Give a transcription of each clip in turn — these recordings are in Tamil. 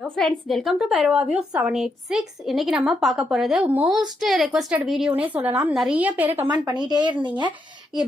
Hello friends welcome to Bhairava view seven eight six இன்னைக்கு நம்ம பார்க்க போகிறது மோஸ்ட் ரெக்வஸ்டட் வீடியோனே சொல்லலாம். நிறைய பேர் கமெண்ட் பண்ணிகிட்டே இருந்தீங்க.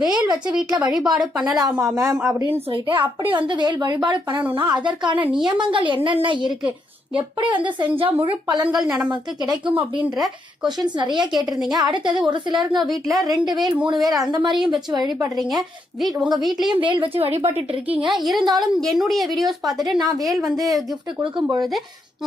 வேல் வச்சு வீட்டில் வழிபாடு பண்ணலாமா மேம் அப்படின்னு சொல்லிட்டு அப்படி வந்து வேல் வழிபாடு பண்ணணும்னா அதற்கான நியமங்கள் என்னென்ன இருக்குது எப்படி வந்து செஞ்சால் முழு பலன்கள் நமக்கு கிடைக்கும் அப்படின்ற கொஷின்ஸ் நிறைய கேட்டிருந்தீங்க. அடுத்தது ஒரு சிலருங்க வீட்டில் ரெண்டு வேல் மூணு வேல் அந்த மாதிரியும் வச்சு வழிபடுறீங்க. வீட் உங்கள் வீட்லேயும் வேல் வச்சு வழிபட்டுட்டு இருக்கீங்க. இருந்தாலும் என்னுடைய வீடியோஸ் பார்த்துட்டு நான் வேல் வந்து கிஃப்ட் கொடுக்கும் பொழுது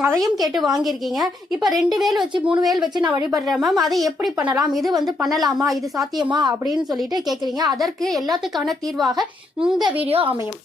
அதையும் கேட்டு வாங்கியிருக்கீங்க. இப்போ ரெண்டு வேல் வச்சு மூணு வேல் வச்சு நான் வழிபடுறேன் மேம் அதை எப்படி பண்ணலாம்? இது வந்து பண்ணலாமா? இது சாத்தியமா? அப்படின்னு சொல்லிட்டு கேட்குறீங்க அதற்கு எல்லாத்துக்கான தீர்வாக இந்த வீடியோ அமையும்.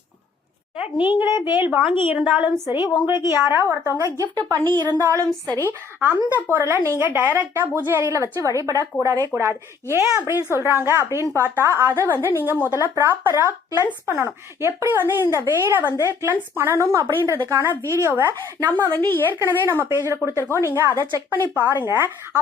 நீங்களே வேல் வாங்கி இருந்தாலும் சரி உங்களுக்கு யாரா ஒருத்தவங்க கிஃப்ட் பண்ணி இருந்தாலும் சரி அந்த பொருளை நீங்க டைரக்டா பூஜை அறையில வச்சு வழிபடக்கூடவே கூடாது. ஏன் அப்படின்னு சொல்றாங்க அப்படின்னு பார்த்தா அதை வந்து நீங்க முதல்ல ப்ராப்பரா கிளென்ஸ் பண்ணணும். எப்படி வந்து இந்த வேலை வந்து கிளென்ஸ் பண்ணணும் அப்படின்றதுக்கான வீடியோவை நம்ம வந்து ஏற்கனவே நம்ம பேஜில் கொடுத்துருக்கோம். நீங்க அதை செக் பண்ணி பாருங்க.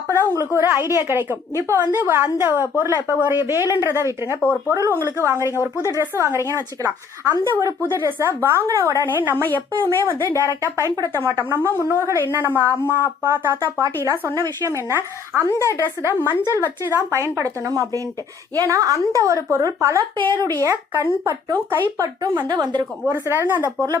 அப்பதான் உங்களுக்கு ஒரு ஐடியா கிடைக்கும். இப்போ வந்து அந்த பொருளை இப்போ ஒரு வேலுன்றதை விட்டுருங்க. இப்போ ஒரு பொருள் உங்களுக்கு வாங்குறீங்க ஒரு புது ட்ரெஸ் வாங்குறீங்கன்னு வச்சுக்கலாம். அந்த ஒரு புது ட்ரெஸ்ஸை வாங்கின உடனே நம்ம எப்பயுமே வந்து டைரெக்டாக பயன்படுத்த மாட்டோம். நம்ம முன்னோர்கள் என்ன நம்ம அம்மா அப்பா தாத்தா பாட்டிலாம் சொன்ன விஷயம் என்ன? அந்த ட்ரெஸ்ஸில் மஞ்சள் வச்சு தான் பயன்படுத்தணும் அப்படின்ட்டு. ஏன்னா அந்த ஒரு பொருள் பல பேருடைய கண் பட்டும் கைப்பட்டும் வந்து வந்திருக்கும். ஒரு சிலருங்க அந்த பொருளை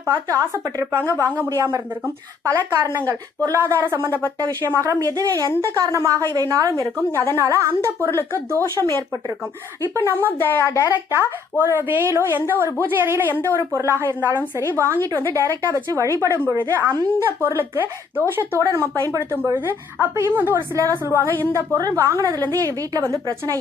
பார்த்து ஆசைப்பட்டிருப்பாங்க வாங்க முடியாமல் இருந்திருக்கும். பல காரணங்கள். பொருளாதார சம்பந்தப்பட்ட விஷயமாகலாம் எதுவே எந்த காரணமாக இவைனாலும் இருக்கும். அதனால அந்த பொருளுக்கு தோஷம் ஏற்பட்டிருக்கும். இப்போ நம்ம டைரக்டா ஒரு வேலோ எந்த ஒரு பூஜை அறையில எந்த ஒரு பொருளாக இருந்தாலும் சரி வாங்கிட்டு வந்து டைரெக்டாக வச்சு வழிபடும் பொழுது அந்த பொருளுக்கு தோஷத்தோடு நம்ம பயன்படுத்தும் பொழுது அப்பயும் வந்து ஒரு சிலர் சொல்லுவாங்க இந்த பொருள் வாங்கினதுலேருந்து என் வீட்டில் வந்து பிரச்சனை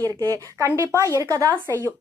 இருக்குது கண்டிப்பாக இருக்க இருக்கதான் செய்யும்.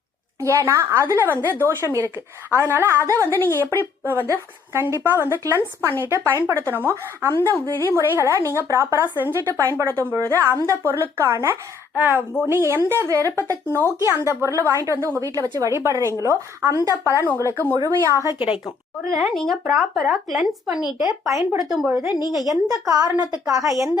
ஏன்னா அதில் வந்து தோஷம் இருக்குது அதனால் அதை வந்து நீங்கள் எப்படி வந்து கண்டிப்பாக வந்து கிளென்ஸ் பண்ணிவிட்டு பயன்படுத்தணுமோ அந்த விதிமுறைகளை நீங்கள் ப்ராப்பராக செஞ்சுட்டு பயன்படுத்தும் பொழுது அந்த பொருளுக்கான நீங்கள் எந்த விருப்பத்தை நோக்கி அந்த பொருளை வாங்கிட்டு வந்து உங்கள் வீட்டில் வச்சு வழிபடுறீங்களோ அந்த பலன் உங்களுக்கு முழுமையாக கிடைக்கும். பொருளை நீங்கள் ப்ராப்பராக கிளென்ஸ் பண்ணிட்டு பயன்படுத்தும் பொழுது நீங்கள் எந்த காரணத்துக்காக எந்த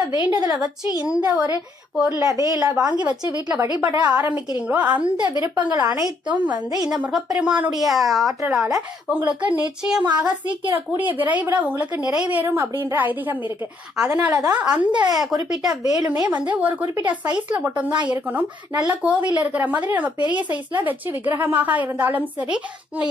வேண்டுதலை வச்சு இந்த ஒரு பொருளை வேலை வாங்கி வச்சு வீட்டில் வழிபட ஆரம்பிக்கிறீங்களோ அந்த விருப்பங்கள் அனைத்தும் வந்து இந்த முருகப்பெருமானுடைய ஆற்றலால் உங்களுக்கு நிச்சயமாக சீக்கிரம் கூடிய விரைவில் உங்களுக்கு நிறைவேறும் அப்படின்ற ஐதீகம் இருக்குது அதனால தான் அந்த குறிப்பிட்ட வேலுமே வந்து ஒரு குறிப்பிட்ட சைஸில் மட்டும் மட்டும்தான் இருக்கணும். நல்ல கோவில் இருக்கிற மாதிரி நம்ம பெரிய சைஸ்ல வச்சு விக்கிரகமாக இருந்தாலும் சரி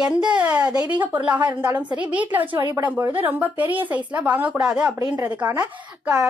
எந்த தெய்வீக பொருளாக இருந்தாலும் சரி வீட்டில் வச்சு வழிபடும் பொழுது ரொம்ப பெரிய சைஸ்ல வாங்கக்கூடாது அப்படின்றதுக்கான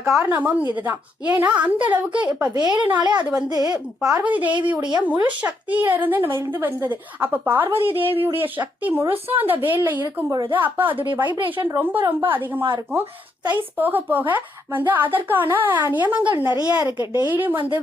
காரணமும் இதுதான். ஏன்னா அந்த அளவுக்கு இப்ப வேலுனாலே அது வந்து பார்வதி தேவியுடைய முழு சக்தியிலிருந்து நம்ம இருந்து வந்தது. அப்ப பார்வதி தேவியுடைய சக்தி முழுசும் அந்த வேல்ல இருக்கும் பொழுது அப்ப அதோடைய வைப்ரேஷன் ரொம்ப ரொம்ப அதிகமா இருக்கும். சைஸ் போக போக வந்து அதற்கான நியமங்கள் நிறைய இருக்கு. டெய்லியும் வந்து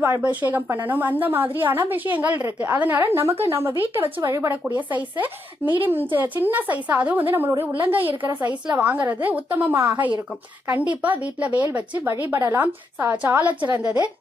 அபிஷேகம் பண்ணணும். அந்த மாதிரியான விஷயங்கள் இருக்கு. அதனால நமக்கு நம்ம வீட்டை வச்சு வழிபடக்கூடிய சைஸ் மீடியம் சின்ன சைஸ் அதுவும் வந்து நம்மளுடைய உள்ளங்கை இருக்கிற சைஸ்ல வாங்குறது உத்தமமாக இருக்கும். கண்டிப்பா வீட்டில் வேல் வச்சு வழிபடலாம். சா- சிறந்தது.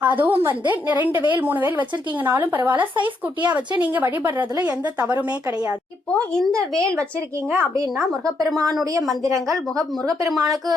அதுவும் வந்து ரெண்டு வேல் மூணு வேல் வச்சிருக்கீங்கனாலும் பரவாயில்ல. சைஸ் குட்டியா வச்சு நீங்க வழிபடுறதுல எந்த தவறுமே கிடையாது. இப்போ இந்த வேல் வச்சிருக்கீங்க அப்படின்னா முருகப்பெருமானுடைய மந்திரங்கள் முக முருகப்பெருமானுக்கு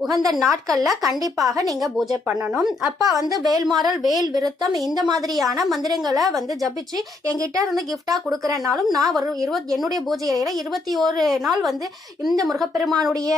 உகந்த நாட்கள்ல கண்டிப்பாக நீங்க பூஜை பண்ணணும். அப்ப வந்து வேல்மாறல் வேல் விருத்தம் இந்த மாதிரியான மந்திரங்களை வந்து ஜபிச்சு என்கிட்ட இருந்து கிஃப்டா கொடுக்கறேன்னாலும் நான் ஒரு இருபத் என்னுடைய பூஜை அறையில இருபத்தி ஒரு நாள் வந்து இந்த முருகப்பெருமானுடைய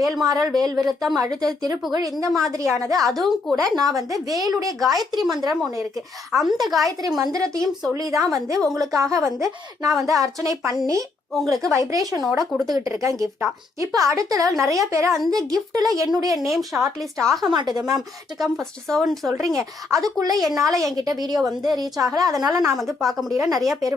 வேல்மாறல் வேல் விருத்தம் அடுத்தது திருப்புகழ் இந்த மாதிரியானது அதுவும் கூட நான் வந்து வேலுடைய காயத்ரி மந்திரம் ஒன்று இருக்குது அந்த காயத்ரி மந்திரத்தையும் சொல்லி தான் வந்து உங்களுக்காக வந்து நான் வந்து அர்ச்சனை பண்ணி உங்களுக்கு வைப்ரேஷனோட கொடுத்துக்கிட்டு இருக்கேன் கிஃப்டா இப்போ அடுத்த நிறைய பேர் அந்த கிஃப்ட்டில் என்னுடைய நேம் ஷார்ட் லிஸ்ட் ஆக மாட்டுது மேம் கம் ஃபர்ஸ்ட் சர்வன் சொல்கிறீங்க அதுக்குள்ளே என்னால் என்கிட்ட வீடியோ வந்து ரீச் ஆகலை. அதனால் நான் வந்து பார்க்க முடியல. நிறைய பேர்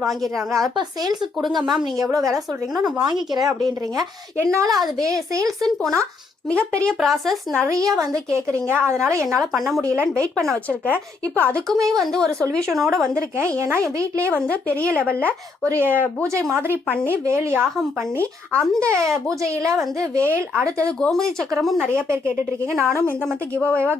வாங்கிடுறாங்க. அப்போ சேல்ஸுக்கு கொடுங்க மேம் நீங்கள் எவ்வளோ விலை சொல்கிறீங்களோ நான் வாங்கிக்கிறேன் அப்படின்றீங்க. என்னால் அது வே சேல்ஸுன்னு போனால் மிகப்பெரிய ப்ராசஸ் நிறைய வந்து கேட்குறீங்க அதனால் என்னால் பண்ண முடியலன்னு வெயிட் பண்ண வச்சுருக்கேன். இப்போ அதுக்குமே வந்து ஒரு சொல்யூஷனோட வந்திருக்கேன். ஏன்னா என் வீட்லேயே வந்து பெரிய லெவலில் ஒரு பூஜை மாதிரி பண்ணி வேல் யாகம் பண்ணி அந்த பூஜையில் வந்து வேல் அடுத்தது கோமதி சக்கரமும் நிறைய பேர் கேட்டுட்ருக்கீங்க நானும் இந்த மந்த் கிவ் அவேவாக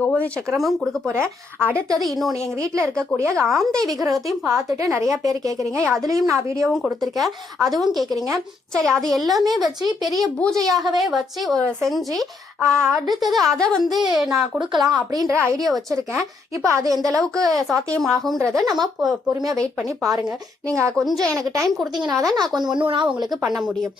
கோமதி சக்கரமும் கொடுக்க போகிறேன் அடுத்தது இன்னொன்று எங்கள் வீட்டில் இருக்கக்கூடிய ஆந்தை விக்கிரகத்தையும் பார்த்துட்டு நிறைய பேர் கேட்குறீங்க அதுலேயும் நான் வீடியோவும் கொடுத்துருக்கேன். அதுவும் கேட்குறீங்க சரி அது எல்லாமே வச்சு பெரிய பூஜையாகவே வச்சு செஞ்சு அடுத்தது அதை வந்து நான் கொடுக்கலாம் அப்படின்ற ஐடியா வச்சுருக்கேன். இப்போ அது எந்த அளவுக்கு சாத்தியம் ஆகும்ன்றத நம்ம பொறுமையாக வெயிட் பண்ணி பாருங்கள் நீங்கள் கொஞ்சம் எனக்கு டைம் கொடுத்தீங்கன்னா தான் நான் கொஞ்சம் ஒன்று ஒன்றா உங்களுக்கு பண்ண முடியும்.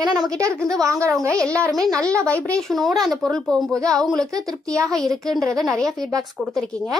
ஏன்னா நம்மக்கிட்ட இருக்குது வாங்குறவங்க எல்லாருமே நல்ல வைப்ரேஷனோட அந்த பொருள் போகும்போது அவங்களுக்கு திருப்தியாக இருக்குன்றத நிறைய ஃபீட்பேக்ஸ் கொடுத்துருக்கீங்க.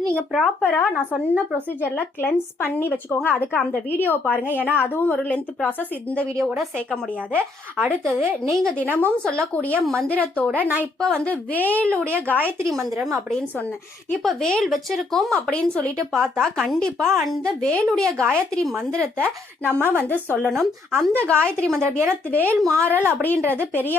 நீங்கள் ப்ராப்பராக நான் சொன்ன ப்ரொசீஜரில் கிளென்ஸ் பண்ணி வச்சுக்கோங்க. அதுக்கு அந்த வீடியோவை பாருங்கள் ஏன்னா அதுவும் ஒரு லென்த் ப்ராசஸ் இந்த வீடியோவோட சேர்க்க முடியாது. அடுத்தது நீங்கள் தினமும் சொல்லக்கூடிய மந்திரத்தோட நான் இப்போ வந்து வேலுடைய காயத்ரி மந்திரம் அப்படின்னு சொன்னேன். இப்போ வேல் வச்சிருக்கோம் அப்படின்னு சொல்லிட்டு பார்த்தா கண்டிப்பாக அந்த வேலுடைய காயத்ரி மந்திரத்தை நம்ம வந்து சொல்லணும். அந்த காயத்ரி மந்திரம் ஏன்னா வேல் மாறல் அப்படின்றது பெரிய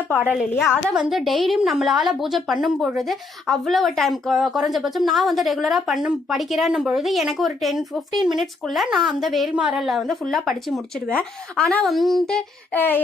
பாடல் இல்லையா? அதை வந்து டெய்லியும் நம்மளால் பூஜை பண்ணும் பொழுது அவ்வளோ டைம் குறைஞ்சபட்சம் நான் வந்து ரெகுலராக பண்ணும் படிக்கிறேன்னும் பொழுது எனக்கு ஒரு டென் ஃபிஃப்டீன் மினிட்ஸ்க்குள்ளே நான் அந்த வேல்மாறலில் வந்து ஃபுல்லாக படித்து முடிச்சிடுவேன். ஆனால் வந்து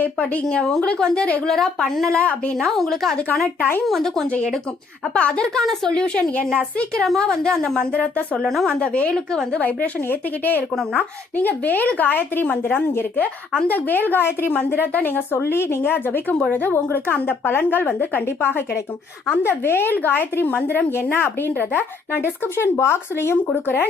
இப்போ நீங்கள் உங்களுக்கு வந்து ரெகுலராக பண்ணலை அப்படின்னா உங்களுக்கு அதுக்கான டைம் வந்து கொஞ்சம் எடுக்கும். அப்போ அதற்கான சொல்யூஷன் என்ன? சீக்கிரமாக வந்து அந்த மந்திரத்தை சொல்லணும். அந்த வேலுக்கு வந்து வைப்ரேஷன் ஏற்றிக்கிட்டே இருக்கணும்னா நீங்கள் வேல் காயத்ரி மந்திரம் இருக்குது அந்த வேல் காயத்ரி மந்திரத்தை நீங்கள் சொல்லி நீங்கள் ஜபிக்கும் பொழுது உங்களுக்கு அந்த பலன்கள் வந்து கண்டிப்பாக கிடைக்கும். அந்த வேல் காயத்ரி மந்திரம் என்ன அப்படின்றத நான் டிஸ்கிரிப்ஷன் பாக்ஸ்லயும் கொடுக்குறேன்.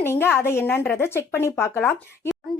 நீங்க அதை என்னன்றதை செக் பண்ணி பார்க்கலாம்.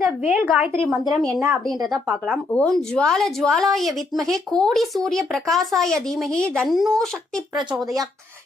இந்த வேல் காயத்ரி மந்திரம் என்ன அப்படின்றத பார்க்கலாம். ஓம் ஜுவால ஜுவாலாய வித்மகே கோடி சூரிய பிரகாசாய தீமகி தன்னோ சக்தி பிரச்சோதயா.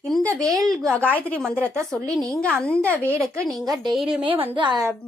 இந்த வேல் காயத்ரி மந்திரத்தை சொல்லி நீங்க அந்த வேலுக்கு நீங்க டெய்லியுமே வந்து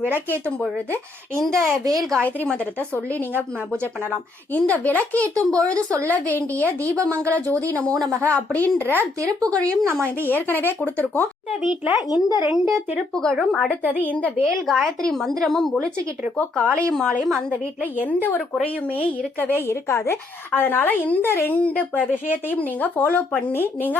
விளக்கேற்றும் பொழுது இந்த வேல் காயத்ரி மந்திரத்தை சொல்லி நீங்க பூஜை பண்ணலாம். இந்த விளக்கேற்றும் பொழுது சொல்ல வேண்டிய தீபமங்கல ஜோதி நமோ நமக அப்படின்ற திருப்புகழையும் நம்ம வந்து ஏற்கனவே கொடுத்துருக்கோம். இந்த வீட்டில் இந்த ரெண்டு திருப்புகழும் அடுத்தது இந்த வேல் காயத்ரி மந்திரமும் ஒழிச்சுக்கிட்டு இருக்கும் காலையும் மாலையும் அந்த வீட்டில் எந்த ஒரு குறையுமே இருக்கவே இருக்காது. அதனால இந்த ரெண்டு விஷயத்தையும் நீங்க ஃபாலோ பண்ணி நீங்க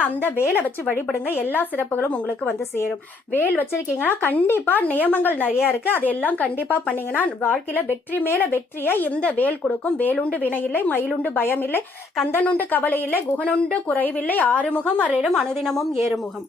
அந்த வேலை வச்சு வழிபடுங்க. எல்லா சிறப்புகளும் உங்களுக்கு வந்து சேரும். வேல் வச்சிருக்கீங்கன்னா கண்டிப்பா நியமங்கள் நிறைய இருக்கு. அதெல்லாம் கண்டிப்பா பண்ணீங்கன்னா வாழ்க்கையில வெற்றி மேல வெற்றியை இந்த வேல் கொடுக்கும். வேலுண்டு வினை இல்லை மயிலுண்டு பயம் இல்லை கந்தனுண்டு கவலை இல்லை குகனுண்டு குறைவில்லை ஆறுமுகம் அரிடம் அனுதினமும் ஏறுமுகம்.